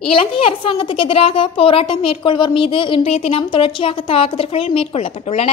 இலங்கை அரசாங்கத்துக்கு எதிராக போராட்டம் மேற்கொள்வோர் மீது இன்றைய தினம் தொடர்ச்சியாக தாக்குதல்கள் மேற்கொள்ளப்பட்டுள்ளன.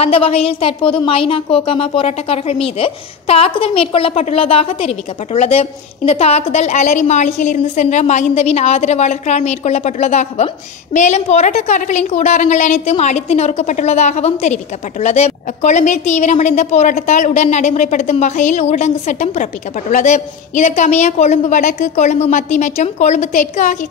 அந்த வகையில் தற்போது மைனா கோகம போராட்டக்காரர்கள் மீது தாக்குதல் மேற்கொள்ளப்பட்டுள்ளதாக தெரிவிக்கப்பட்டுள்ளது. இந்த தாக்குதல் அலரி மாளிகையில் இருந்து சென்ற மஹிந்தவின் ஆதரவாளர்களால் மேற்கொள்ளப்பட்டுள்ளதாகவும் மேலும் போராட்டக்காரர்களின் கூடாரங்கள் அனைத்தும் அடித்து நொறுக்கப்பட்டுள்ளதாகவும் தெரிவிக்கப்பட்டுள்ளது. கொழும்பில் தீவிரமடைந்த போராட்டத்தால் உடன் நடைமுறைப்படுத்தும் வகையில் ஊரடங்கு சட்டம் பிறப்பிக்கப்பட்டுள்ளது. இதற்கமைய கொழும்பு வடக்கு கொழும்பு மத்தி மற்றும் கொழும்பு தெற்கு ஆகிய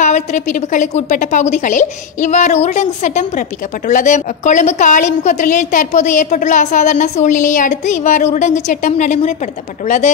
காவல்துறை பிரிவுகளுக்கு உட்பட்ட பகுதிகளில் இவ்வாறு ஊரடங்கு சட்டம் பிறப்பிக்கப்பட்டுள்ளது. கொழும்பு காலிமுகத்திரலில் தற்போது ஏற்பட்டுள்ள அசாதாரண சூழ்நிலையை அடுத்து இவ்வாறு ஊரடங்கு சட்டம் நடைமுறைப்படுத்தப்பட்டுள்ளது.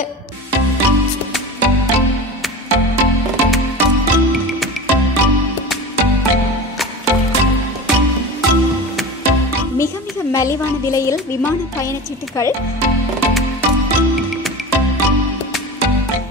மிக மிக மலிவான விலையில் விமான பயணச்சீட்டுகள்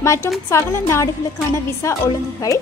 மற்றும் சகல நாடுகளுக்கான விசா ஒழுங்குகள்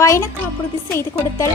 பயண காப்புறுதி செய்து கொடுத்தல்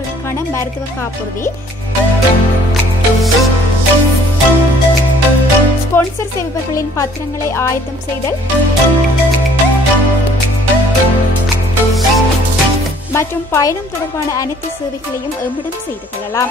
வெளிநாட்டிலிருந்து மருத்துவ காப்புறுதி. ஸ்பான்சர் செய்பவர்களின் பத்திரங்களை ஆயத்தம் செய்தல். மற்றும் பயணம் தொடர்பான அனைத்து சேவைகளையும் எம்மிடம் செய்து கொள்ளலாம்.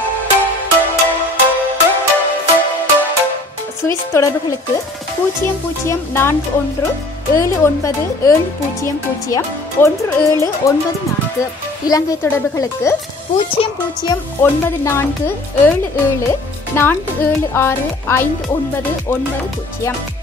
சுவிஸ் தொடர்புகளுக்கு பூஜ்ஜியம் பூஜ்ஜியம் நான்கு ஒன்று ஏழு ஒன்பது ஏழு பூஜ்ஜியம் பூஜ்ஜியம் ஒன்று ஏழு ஒன்பது நான்கு. இலங்கை தொடர்புகளுக்கு பூஜ்ஜியம் பூஜ்ஜியம் ஒன்பது நான்கு ஏழு ஏழு நான்கு ஏழு ஆறு ஐந்து ஒன்பது ஒன்பது பூஜ்ஜியம்.